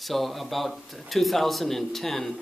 So about 2010,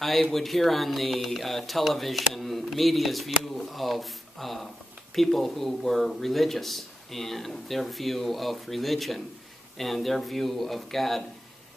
I would hear on the uh, television media's view of uh, people who were religious and their view of religion and their view of God.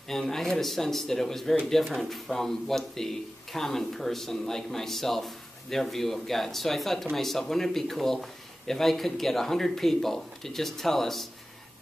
And I had a sense that it was very different from what the common person like myself, their view of God. So I thought to myself, wouldn't it be cool if I could get 100 people to just tell us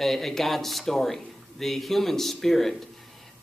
a, a God story? The human spirit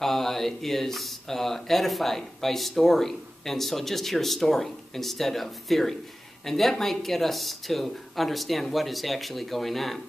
uh, is uh, edified by story, and so just hear story instead of theory. And that might get us to understand what is actually going on.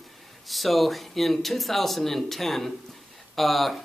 So in 2010, uh,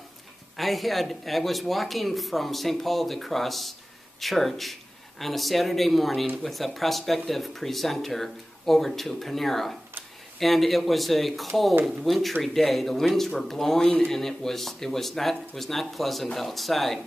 I had I was walking from St. Paul of the Cross Church on a Saturday morning with a prospective presenter over to Panera. And it was a cold, wintry day. The winds were blowing, and it was it was not was not pleasant outside.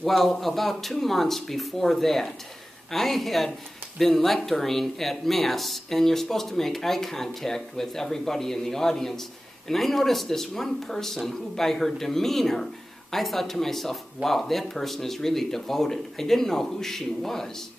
Well, about two months before that, I had been lecturing at Mass, and you're supposed to make eye contact with everybody in the audience. And I noticed this one person who, by her demeanor, I thought to myself, wow, that person is really devoted. I didn't know who she was.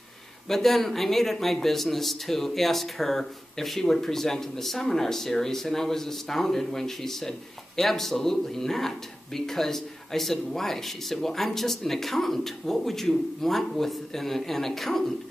But then I made it my business to ask her if she would present in the seminar series, and I was astounded when she said, absolutely not. Because I said, why? She said, well, I'm just an accountant. What would you want with an, an accountant?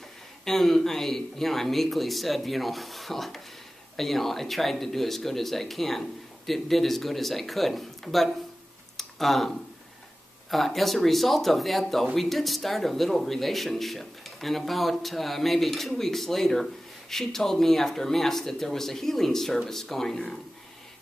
And I, you know, I meekly said, you know, you know, I tried to do as good as I can, did, did as good as I could. But um, uh, as a result of that, though, we did start a little relationship. And about uh, maybe two weeks later, she told me after Mass that there was a healing service going on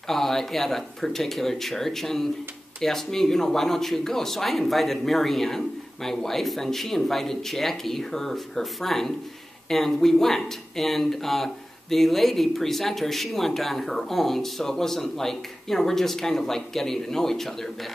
uh, at a particular church and asked me, you know, why don't you go? So I invited Marianne my wife, and she invited Jackie, her, her friend, and we went. And uh, the lady presenter, she went on her own, so it wasn't like, you know, we're just kind of like getting to know each other a bit.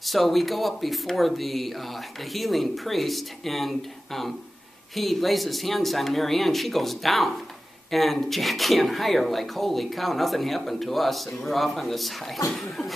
So we go up before the, uh, the healing priest, and um, he lays his hands on Marianne. She goes down. And Jackie and I are like, holy cow, nothing happened to us. And we're off on the side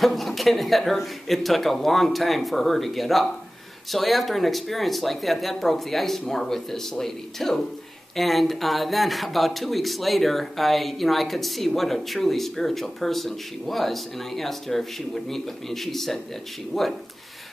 looking at her. It took a long time for her to get up. So after an experience like that, that broke the ice more with this lady too. And uh, then about two weeks later, I, you know, I could see what a truly spiritual person she was, and I asked her if she would meet with me, and she said that she would.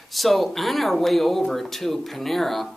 So on our way over to Panera,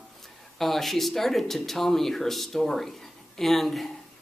uh, she started to tell me her story, and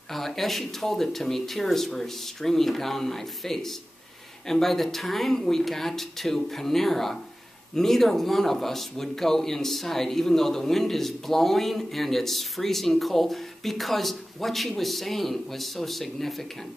uh, as she told it to me, tears were streaming down my face. And by the time we got to Panera, neither one of us would go inside, even though the wind is blowing and it's freezing cold, because what she was saying was so significant.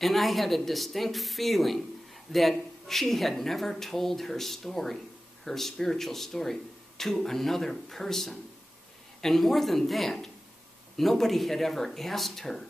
And I had a distinct feeling that she had never told her story, her spiritual story, to another person. And more than that, nobody had ever asked her.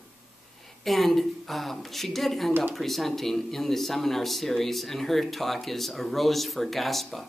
And um, she did end up presenting in the seminar series, and her talk is A Rose for Gospa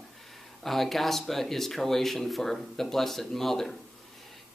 uh, Gospa is Croatian for the Blessed Mother.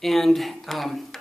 And um,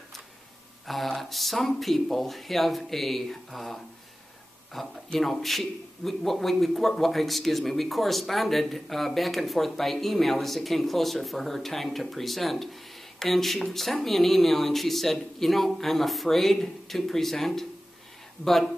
uh, some people have a, uh, uh you know, she, we, we, we, excuse me, we corresponded uh, back and forth by email as it came closer for her time to present. And she sent me an email and she said, You know, I'm afraid to present, but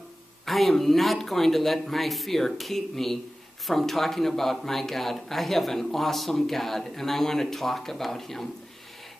I am not going to let my fear keep me from talking about my God. I have an awesome God, and I want to talk about him.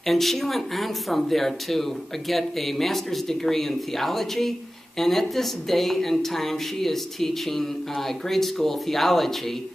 And she went on from there to get a master's degree in theology. And at this day and time, she is teaching uh, grade school theology.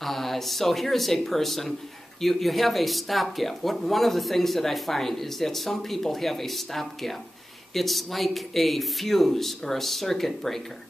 Uh, so here's a person, you, you have a stopgap. What, one of the things that I find is that some people have a stopgap. It's like a fuse or a circuit breaker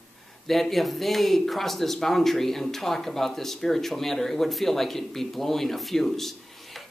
that if they cross this boundary and talk about this spiritual matter, it would feel like it'd be blowing a fuse.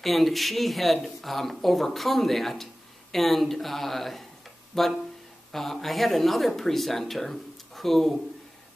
And she had um, overcome that, and uh, but uh, I had another presenter who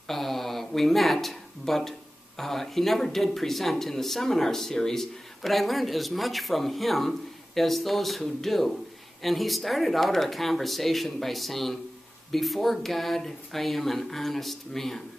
uh, we met, but uh, he never did present in the seminar series. But I learned as much from him as those who do. And he started out our conversation by saying, before God, I am an honest man.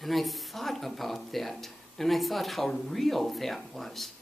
And I thought about that And I thought how real that was.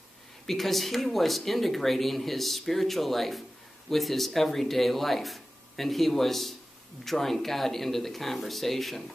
Because he was integrating his spiritual life with his everyday life. And he was drawing God into the conversation.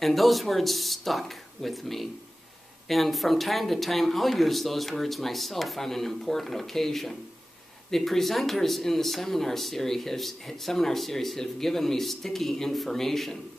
And those words stuck with me. And from time to time, I'll use those words myself on an important occasion. The presenters in the seminar series, has, seminar series have given me sticky information.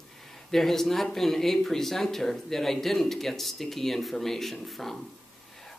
There has not been a presenter that I didn't get sticky information from.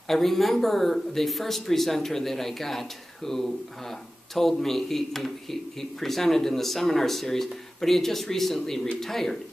I remember the first presenter that I got who uh, told me he, he, he presented in the seminar series, but he had just recently retired.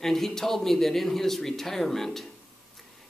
And he told me that in his retirement,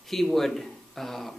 he would uh,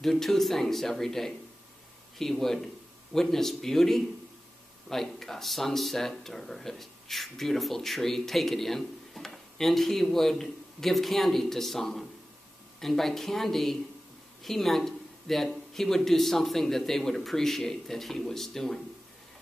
do two things every day he would witness beauty, like a sunset or a beautiful tree, take it in, and he would give candy to someone. And by candy, he meant that he would do something that they would appreciate that he was doing.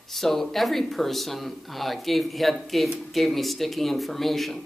So every person uh, gave, had, gave, gave me sticky information.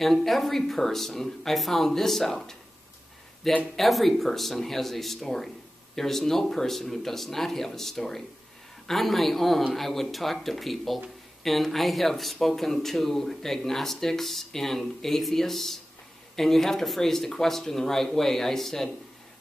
And every person, I found this out, that every person has a story. There is no person who does not have a story. On my own, I would talk to people, and I have spoken to agnostics and atheists, and you have to phrase the question the right way. I said,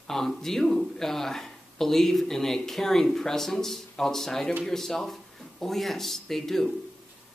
um, Do you uh, believe in a caring presence outside of yourself? Oh, yes, they do.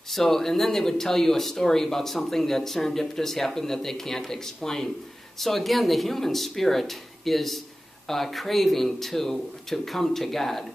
So, and then they would tell you a story about something that serendipitous happened that they can't explain. So, again, the human spirit is uh, craving to, to come to God,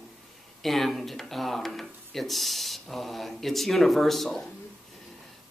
and um, it's, uh, it's universal.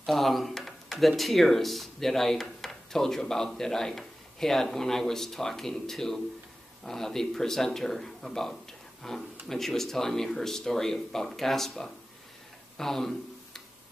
Um, the tears that I told you about that I had when I was talking to uh, the presenter about um, when she was telling me her story about Gospa. Um,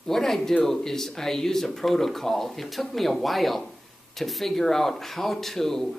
what I do is I use a protocol. It took me a while to figure out how to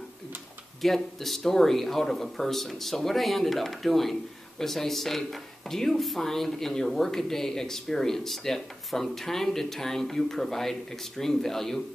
get the story out of a person. So, what I ended up doing was I say, Do you find in your workaday experience that from time to time you provide extreme value?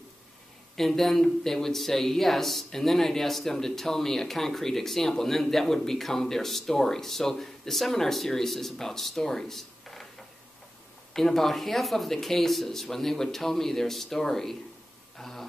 And then they would say yes, and then I'd ask them to tell me a concrete example, and then that would become their story. So the seminar series is about stories. In about half of the cases, when they would tell me their story, uh,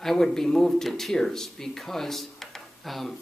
I would be moved to tears because um,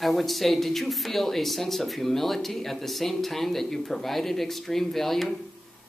I would say, Did you feel a sense of humility at the same time that you provided extreme value?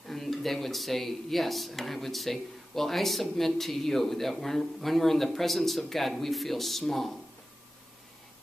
And they would say, Yes. And I would say, Well, I submit to you that when, when we're in the presence of God, we feel small.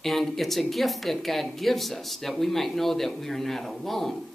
And it's a gift that God gives us that we might know that we are not alone.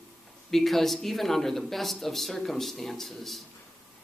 Because even under the best of circumstances,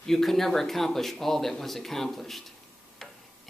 you could never accomplish all that was accomplished.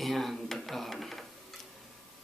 And um,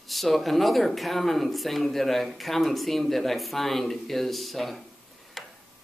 so another common thing that I, common theme that I find is uh,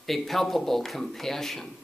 a palpable compassion.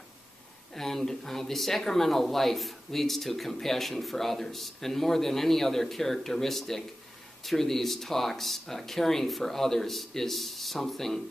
And uh, the sacramental life leads to compassion for others. And more than any other characteristic through these talks, uh, caring for others is something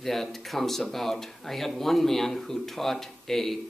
that comes about. I had one man who taught a,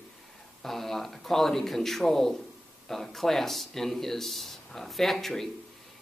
uh, a quality control uh, class in his uh, factory,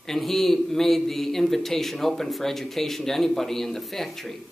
and he made the invitation open for education to anybody in the factory.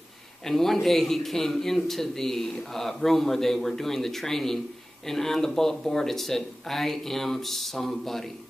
And one day he came into the uh, room where they were doing the training, and on the board it said, I am somebody.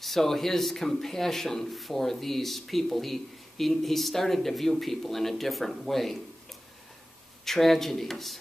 So his compassion for these people, he, he, he started to view people in a different way. Tragedies.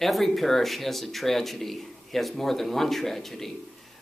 Every parish has a tragedy has more than one tragedy,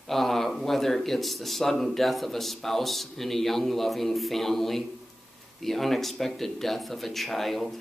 uh, whether it's the sudden death of a spouse in a young, loving family, the unexpected death of a child,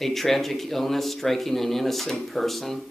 a tragic illness striking an innocent person.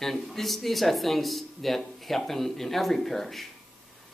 And these, these are things that happen in every parish.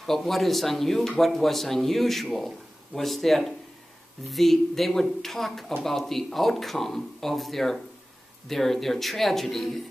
But what, is unu- what was unusual was that the, they would talk about the outcome of their, their, their tragedy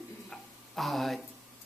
uh,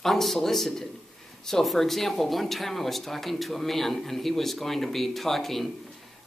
unsolicited. So, for example, one time I was talking to a man, and he was going to be talking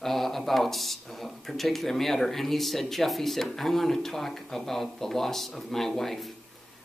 uh, about a particular matter, and he said, Jeff, he said, I want to talk about the loss of my wife.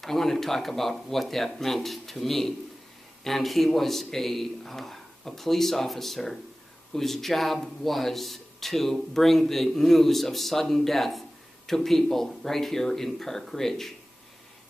I want to talk about what that meant to me. And he was a, uh, a police officer whose job was to bring the news of sudden death to people right here in Park Ridge.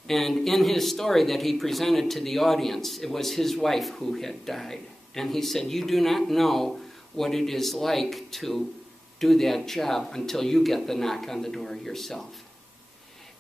And in his story that he presented to the audience, it was his wife who had died. And he said, You do not know what it is like to do that job until you get the knock on the door yourself.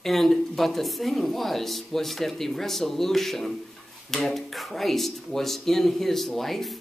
And but the thing was was that the resolution that Christ was in his life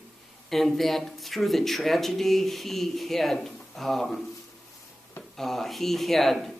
and that through the tragedy he had um, uh, he had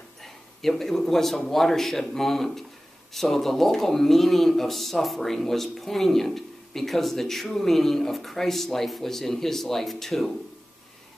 it, it was a watershed moment so the local meaning of suffering was poignant because the true meaning of Christ's life was in his life too.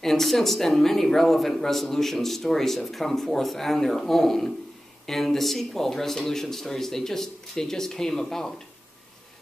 And since then, many relevant resolution stories have come forth on their own, and the sequel resolution stories they just they just came about.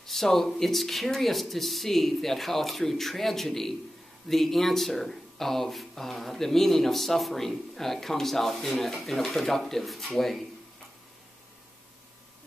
So it's curious to see that how through tragedy, the answer of uh, the meaning of suffering uh, comes out in a, in a productive way.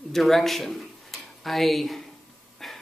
Direction. I,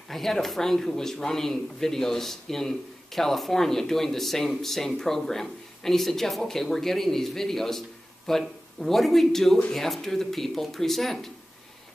I had a friend who was running videos in California doing the same, same program. And he said, Jeff, okay, we're getting these videos, but what do we do after the people present?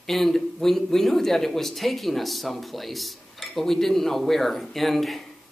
And we, we knew that it was taking us someplace, but we didn't know where. And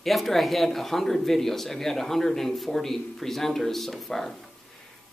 after I had 100 videos, I've had 140 presenters so far,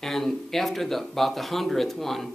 and after the, about the 100th one,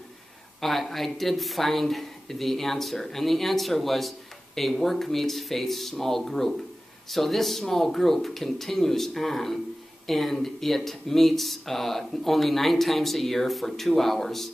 I, I did find the answer. And the answer was a work meets faith small group. So this small group continues on, and it meets uh, only nine times a year for two hours.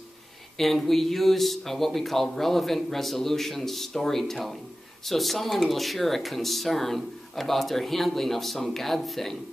And we use uh, what we call relevant resolution storytelling. So someone will share a concern about their handling of some God thing,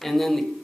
and then the,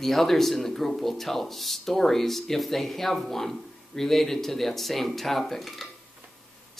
the others in the group will tell stories, if they have one, related to that same topic.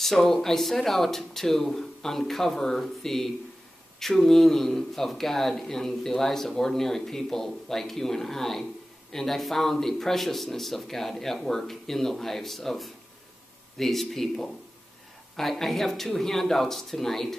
So I set out to uncover the true meaning of God in the lives of ordinary people like you and I, and I found the preciousness of God at work in the lives of these people. I, I have two handouts tonight.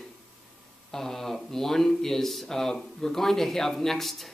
Uh, one is uh, we're going to have next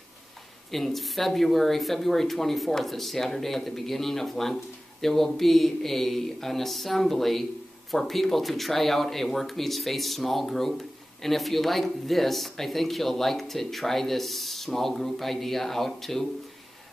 in February, February 24th, a Saturday at the beginning of Lent, there will be a, an assembly for people to try out a Work Meets Faith small group. And if you like this, I think you'll like to try this small group idea out too.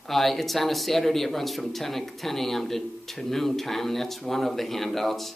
Uh, it's on a Saturday, it runs from 10, 10 a.m. To, to noon time, and that's one of the handouts.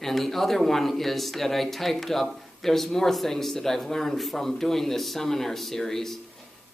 And the other one is that I typed up, there's more things that I've learned from doing this seminar series,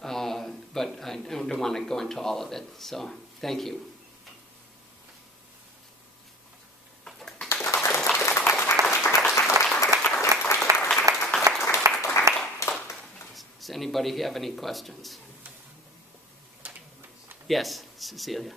uh, but I don't want to go into all of it. So, thank you. Does anybody have any questions? Yes, Cecilia.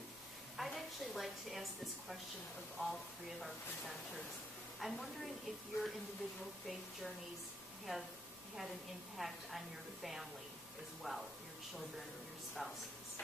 I'd actually like to ask this question of all three of our presenters. I'm wondering if your individual faith journeys have had an impact on your family as well, your children, or your spouses.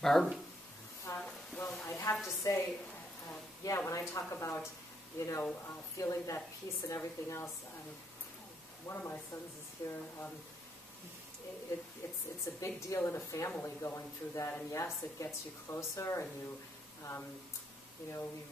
Barb? Uh, Well, I'd have to say, uh, yeah, when I talk about, you know, uh, feeling that peace and everything else, um, one of my sons is here. Um, it, it, it's it's a big deal in a family going through that, and yes, it gets you closer, and you um, you know you,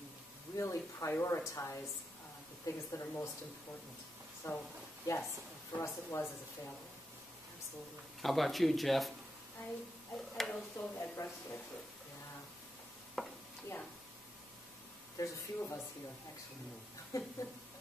you really prioritize uh, the things that are most important. So yes, for us it was as a family, absolutely. How about you, Jeff? I, I, I also had breast cancer. Yeah, Yeah. there's a few of us here actually.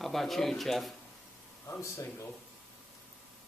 How about you, Jeff? I'm single,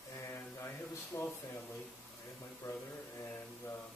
and I have a small family. I have my brother and um,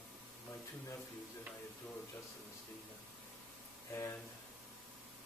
my two nephews, and I adore Justin and Stephen. And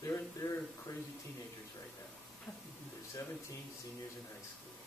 they're they're crazy teenagers right now. They're 17, seniors in high school,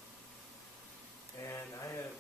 and I have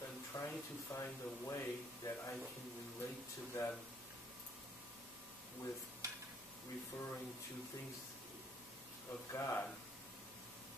been trying to find a way that I can relate to them with referring to things of God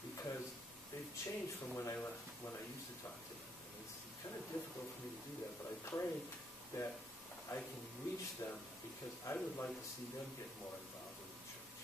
because they've changed from when I left, when I used to talk to them. And it's kind of difficult for me to do that, but I pray that I can reach them because I would like to see them get more involved in the church.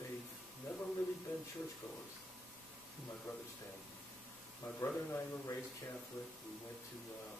they've never really been churchgoers, my brother's family. My brother and I were raised Catholic. We went to uh,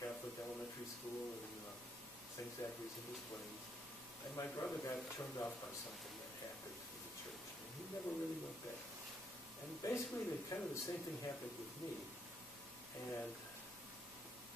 Catholic elementary school in uh, St. Zachary's in Des Plaines. And my brother got turned off by something that happened in the church, and he never really went back. And basically, the, kind of the same thing happened with me. And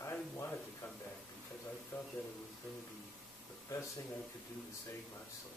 I wanted to come back because I felt that it was going to be the best thing I could do to save my soul.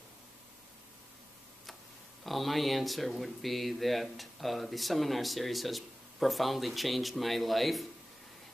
Uh, my answer would be that uh, the seminar series has profoundly changed my life.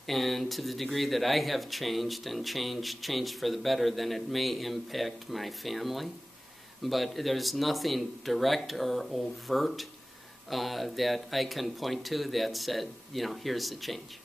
And to the degree that I have changed and changed, changed for the better, then it may impact my family. But there's nothing direct or overt uh, that I can point to that said, you know, here's the change.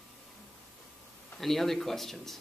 Any other questions?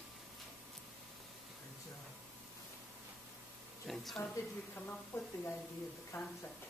Thanks. How did you come up with the idea of the concept?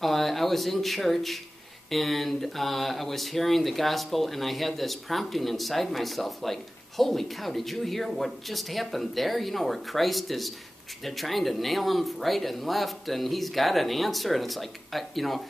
Uh, I was in church and uh, I was hearing the gospel, and I had this prompting inside myself like, holy cow, did you hear what just happened there? You know, where Christ is, they're trying to nail him right and left, and he's got an answer, and it's like, I, you know,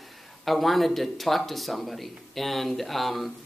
I wanted to talk to somebody. And, um,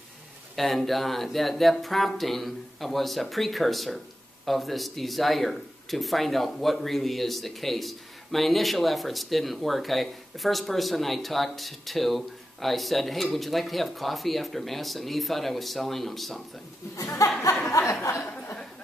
and uh, that, that prompting was a precursor of this desire to find out what really is the case. My initial efforts didn't work. I, the first person I talked to, I said, Hey, would you like to have coffee after Mass? And he thought I was selling him something.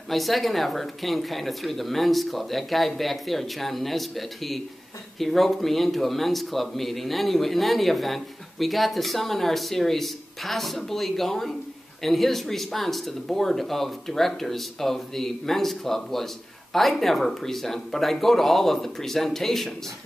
My second effort came kind of through the men's club. That guy back there, John Nesbitt, he, he roped me into a men's club meeting. Anyway, in any event, we got the seminar series possibly going, and his response to the board of directors of the men's club was, I'd never present, but I'd go to all of the presentations.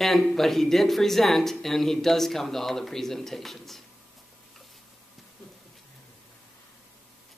And, but he did present, and he does come to all the presentations.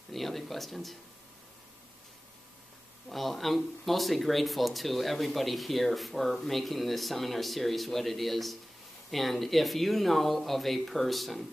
Any other questions? Well, I'm mostly grateful to everybody here for making this seminar series what it is. And if you know of a person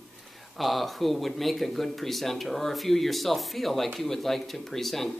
uh, who would make a good presenter, or if you yourself feel like you would like to present,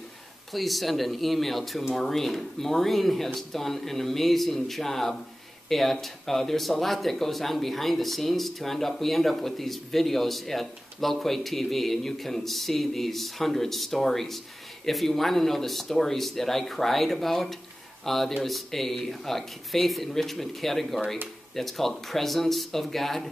please send an email to Maureen. Maureen has done an amazing job at uh, there's a lot that goes on behind the scenes to end up we end up with these videos at Loquay TV and you can see these hundred stories. If you want to know the stories that I cried about, uh, there's a uh, faith enrichment category that's called Presence of God.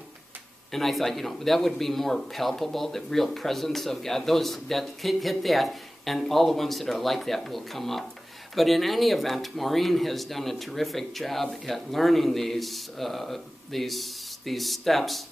And I thought, you know, that would be more palpable, the real presence of God. Those that hit, that, and all the ones that are like that will come up. But in any event, Maureen has done a terrific job at learning these, uh, these, these steps.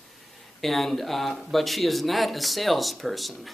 And, uh, but she is not a salesperson.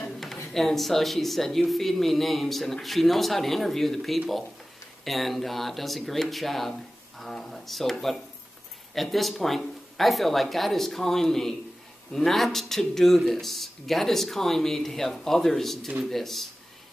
and so she said, You feed me names. And she knows how to interview the people and uh, does a great job. Uh, so, but at this point, I feel like God is calling me not to do this. God is calling me to have others do this.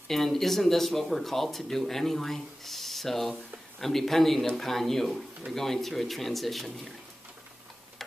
And isn't this what we're called to do anyway? So I'm depending upon you. We're going through a transition here.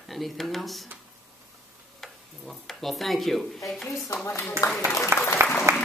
Anything else? Well, thank you. Thank you so much